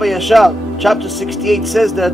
HaYashar, chapter 68 says that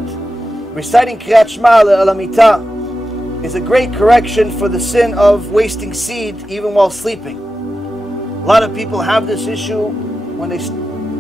reciting Kriyat Shema al is a great correction for the sin of wasting seed even while sleeping. A lot of people have this issue when they,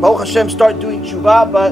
Baruch Hashem, start doing tshuva, but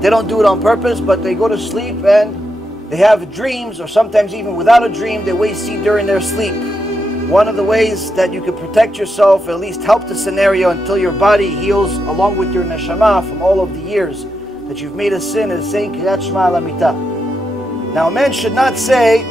they don't do it on purpose, but they go to sleep and they have dreams, or sometimes even without a dream, they waste seed during their sleep. One of the ways that you can protect yourself, at least help the scenario until your body heals along with your neshama from all of the years that you've made a sin, is saying Shema. Now, a man should not say,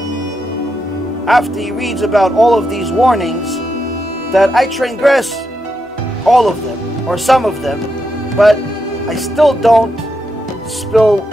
after he reads about all of these warnings, that I transgress all of them, or some of them, but I still don't spill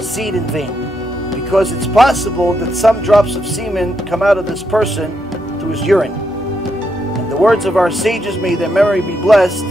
seed in vain because it's possible that some drops of semen come out of this person through his urine. And the words of our sages, may their memory be blessed,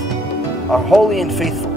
are holy and faithful.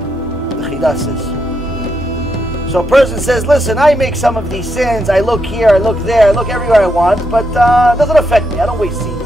The Chidah says. So a person says, listen, I make some of these sins, I look here, I look there, I look everywhere I want, but uh, it doesn't affect me, I don't waste seed.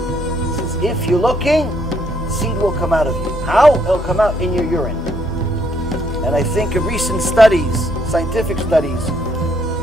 Says, if you're looking, seed will come out of you. How? It'll come out in your urine. And I think recent studies scientific studies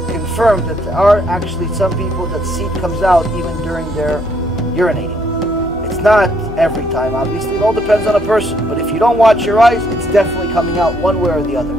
confirmed that there are actually some people that seed comes out even during their urinating. It's not every time, obviously. It all depends on a person. But if you don't watch your eyes, it's definitely coming out one way or the other.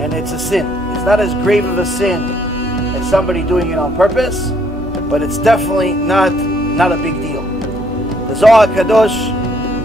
And it's a sin. It's not as grave of a sin as somebody doing it on purpose, but it's definitely not not a big deal. The Zohar Kadosh,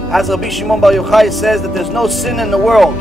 as Rabbi Shimon Bar Yochai says, that there's no sin in the world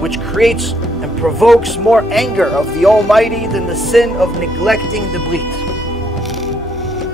which creates and provokes more anger of the Almighty than the sin of neglecting the brit.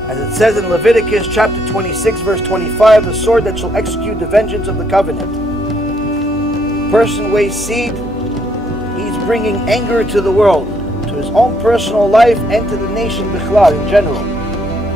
As it says in Leviticus chapter 26, verse 25, the sword that shall execute the vengeance of the covenant. Person wastes seed, he's bringing anger to the world, to his own personal life and to the nation Bichlal in general.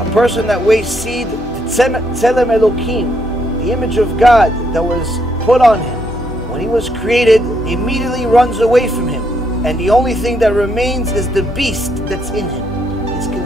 A person that wastes seed, Tzelem Elokim, the image of God that was put on him, when he was created, immediately runs away from him. And the only thing that remains is the beast that's in him.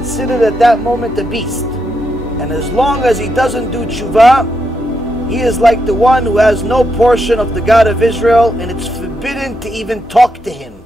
Considered at that moment the beast. And as long as he doesn't do tshuva, he is like the one who has no portion of the God of Israel, and it's forbidden to even talk to him.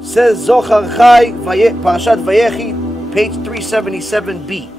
Says Zohar Chai, Parashat Vayechi, page 377b.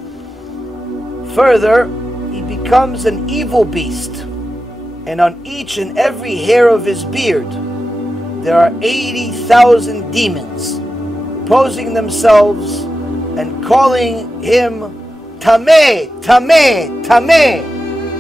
Further, he becomes an evil beast and on each and every hair of his beard there are 80,000 demons posing themselves and calling him Tameh, Tameh, Tameh.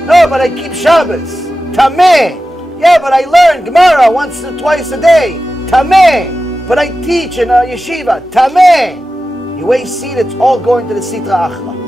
No, but I keep Shabbos. Tameh. Yeah, but I learn Gemara once or twice a day. Tameh. But I teach in a yeshiva. Tameh. You waste seed, it's all going to the Sitra Achra.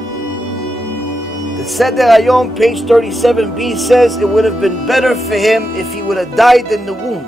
The Seder Hayom, page 37b, says it would have been better for him if he would have died in the womb.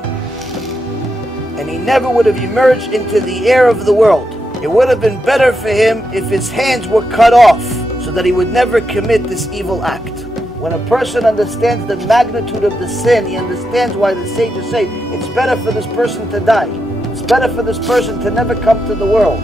And he never would have emerged into the air of the world. It would have been better for him if his hands were cut off so that he would never commit this evil act. When a person understands the magnitude of the sin, he understands why the sages say it's better for this person to die. It's better for this person to never come to the world.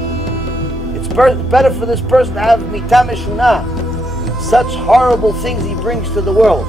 It's better for this person to have mitameshuna, such horrible things he brings to the world.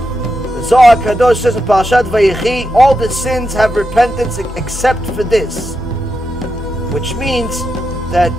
The Zohar Kadosh says in Parashat Vayechi, all the sins have repentance except for this. Which means that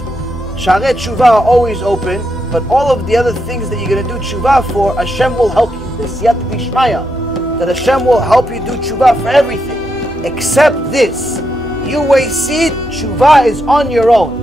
Sharei Tshuva are always open, but all of the other things that you're going to do Tshuva for, Hashem will help you. The Siyata Dishmaya, that Hashem will help you do Tshuva for everything, except this. You waste seed, Tshuva is on your own.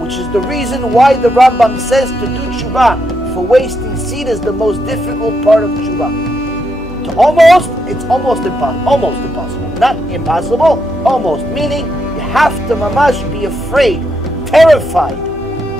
Which is the reason why the Rambam says to do Tshuva for wasting seed is the most difficult part of tshuva. To almost, it's almost impossible. Almost impossible. Not impossible, almost. Meaning, you have to mamash be afraid, terrified,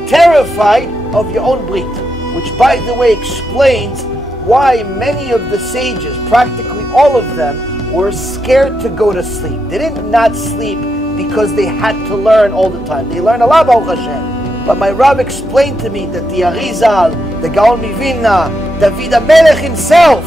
terrified of your own brit. Which, by the way, explains why many of the sages, practically all of them, were scared to go to sleep. They didn't not sleep because they had to learn all the time. They learned a lot about Hashem. But my Rav explained to me that the Arizal, the Gaon MiVilna, David Melech himself,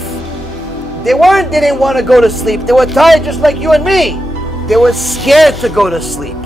they weren't, they didn't want to go to sleep. They were tired just like you and me. They were scared to go to sleep.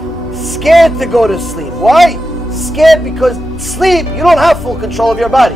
Scared to go to sleep. Why? Scared because sleep, you don't have full control of your body.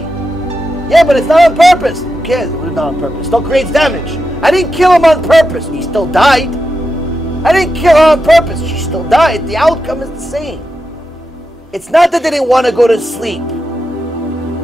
Yeah, but it's not on purpose. Who cares? It was not on purpose. Still creates damage. I didn't kill him on purpose. He still died. I didn't kill her on purpose. She still died. The outcome is the same. It's not that they didn't want to go to sleep.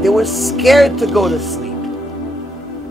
They were scared to go to sleep.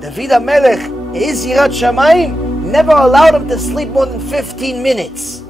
David HaMelech, his Yirat never allowed him to sleep more than 15 minutes.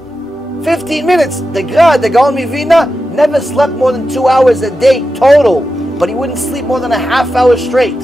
15 minutes. The Gra, the Gaon MiVilna, never slept more than two hours a day total, but he wouldn't sleep more than a half hour straight.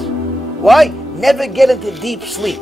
Why? Never get into deep sleep.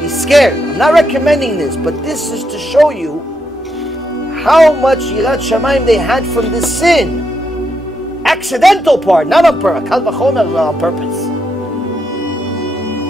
He's scared. I'm not recommending this, but this is to show you how much Yirat Shamayim they had from the sin. Accidental part, not on purpose. on purpose.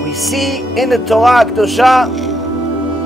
We see in the Torah Kedosha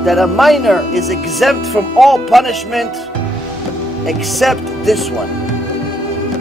that a minor is exempt from all punishment except this one.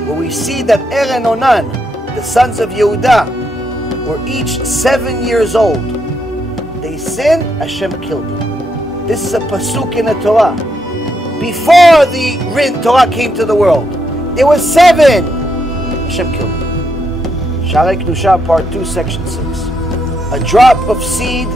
Where we see that Er and Onan, the sons of Yehuda, were each seven years old they sinned, Hashem killed them. This is a pasuk in the Torah. Before the written Torah came to the world, there were seven. Hashem killed them. Sharei Kedusha, part 2, section 6. A drop of seed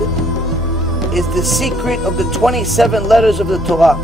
is the secret of the 27 letters of the Torah.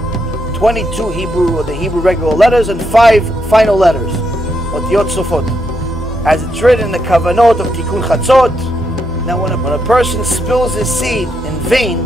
22 Hebrew or the Hebrew regular letters and 5 final letters. The As it's written in the Kavanot of Tikkun Chatzot, now, when a, when a person spills his seed in vain,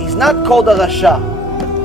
he's not called a Rasha.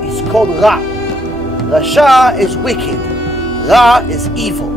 He's called Ra. Rasha is wicked. Ra is evil.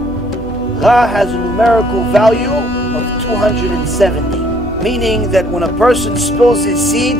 Ra has a numerical value of 270, meaning that when a person spills his seed,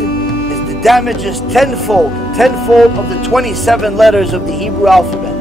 the damage is tenfold, tenfold of the 27 letters of the Hebrew alphabet.